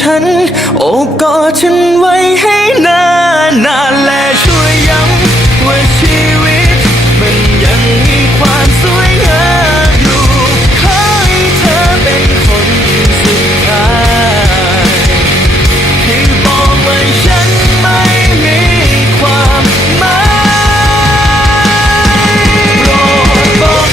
ฉัน โอบกอดฉันไว้ให้